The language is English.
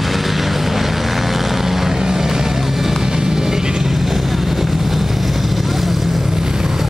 Yeah.